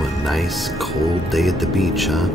a nice cold day at the beach, huh?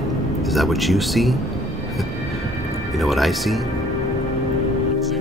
Is that what you see? you know what I see?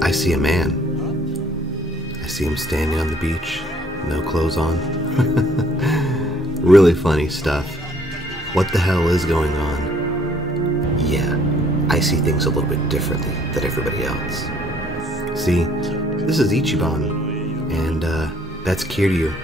I see a man. I see him standing on the beach, no clothes on. really funny stuff. What the hell is going on? Yeah, I see things a little bit differently than everybody else. See, this is Ichiban, and uh, that's Kiryu.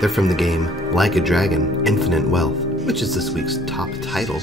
They're from the game Like a Dragon Infinite Wealth, which is this week's top title.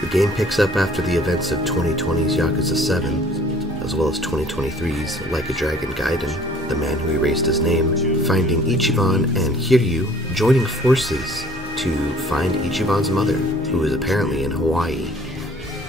The game picks up after the events of 2020's Yakuza 7, as well as 2023's Like a Dragon Gaiden, the man who erased his name, finding Ichiban and Kiryu joining forces to find Ichiban's mother, who is apparently in Hawaii.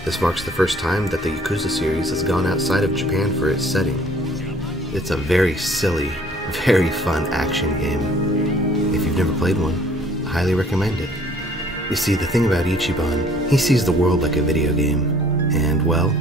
This marks the first time that the Yakuza series has gone outside of Japan for its setting. It's a very silly, very fun action game. You've never played one, I highly recommend it. You see, the thing about Ichiban, he sees the world like a video game. And, well,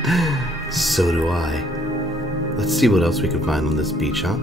so do I. Let's see what else we can find on this beach, huh?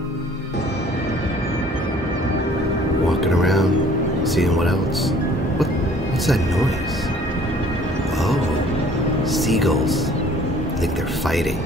Walking around, seeing what else. What? What's that noise? Oh, seagulls. I think they're fighting.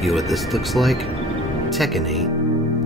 You know what this looks like? Tekken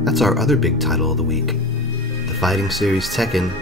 8. That's our other big title of the week. Fighting series Tekken,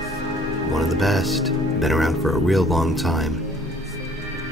one of the best, been around for a real long time.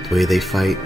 The way they fight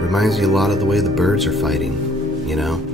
reminds me a lot of the way the birds are fighting, you know?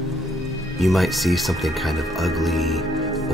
You might see something kind of ugly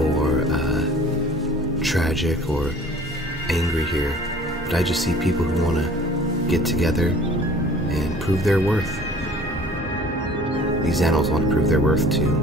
or uh, tragic or angry here, but I just see people who want to get together and prove their worth. These animals want to prove their worth too.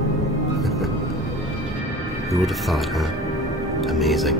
Who would have thought, huh? Amazing.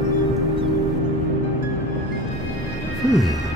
Hmm.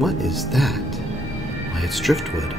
What is that? Why, it's driftwood.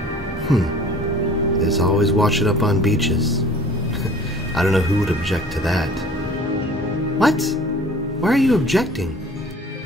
Hmm. There's always washing up on beaches. I don't know who would object to that. What? Why are you objecting?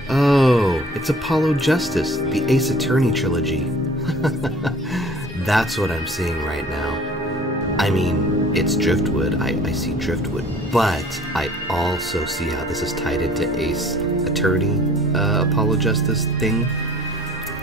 Oh, it's Apollo Justice, the Ace Attorney trilogy. That's what I'm seeing right now. I mean, it's Driftwood, I, I see Driftwood, but I also see how this is tied into Ace Attorney uh, Apollo Justice thing.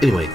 Anyway,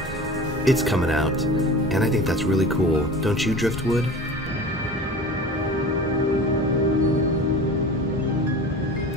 it's coming out, and I think that's really cool. Don't you, Driftwood?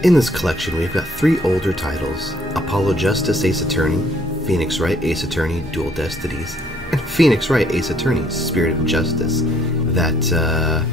In this collection, we've got three older titles Apollo Justice Ace Attorney, Phoenix Wright Ace Attorney Dual Destinies, and Phoenix Wright Ace Attorney Spirit of Justice that, uh,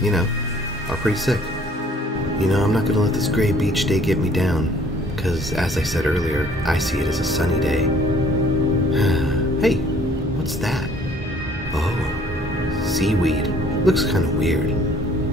you know, are pretty sick. You know, I'm not gonna let this gray beach day get me down, because as I said earlier, I see it as a sunny day. hey, what's that? Oh, seaweed. Looks kind of weird.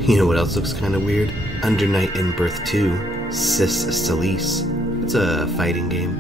You know what else looks kind of weird? Under Night in Birth 2, Sys:Celes. It's a fighting game.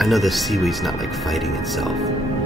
I know this seaweed's not like fighting itself,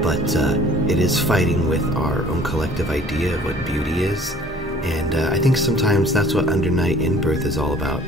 but uh, it is fighting with our own collective idea of what beauty is. And uh, I think sometimes that's what Under Night in Birth is all about.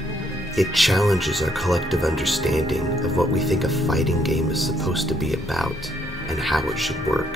It challenges our collective understanding of what we think a fighting game is supposed to be about and how it should work.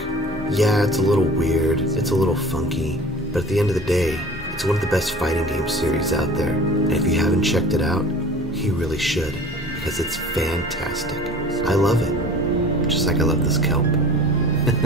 Yeah, it's a little weird, it's a little funky, but at the end of the day, it's one of the best fighting game series out there. And if you haven't checked it out, you really should, because it's fantastic. I love it, just like I love this kelp.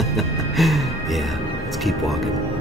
yeah, let's keep walking.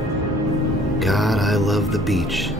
God, I love the beach.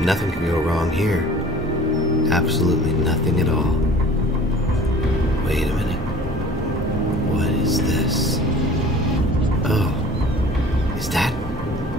Nothing can go wrong here. Absolutely nothing at all. Wait a minute. What is this? Oh. Is that.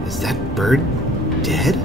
Is that bird dead?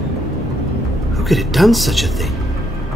Who could have done such a thing?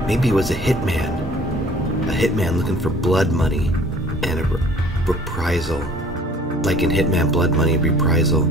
Maybe it was a hitman. A hitman looking for blood money and a re- reprisal. Like in Hitman Blood Money Reprisal.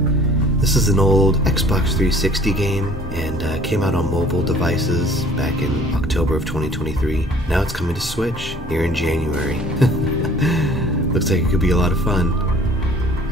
This is an old Xbox 360 game and uh, came out on mobile devices back in October of 2023. Now it's coming to Switch here in January. Looks like it could be a lot of fun.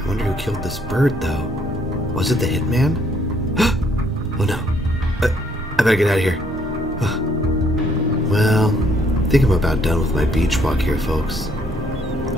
I wonder who killed this bird though. Was it the hitman? oh no. Uh, I better get out of here. well, I think I'm about done with my beach walk here, folks.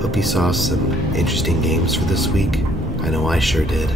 Hope you saw some interesting games for this week. I know I sure did.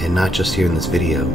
And not just here in this video,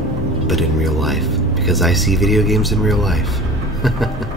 but in real life. Because I see video games in real life.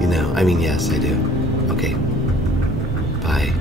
You know, I mean, yes, I do. Okay. Bye.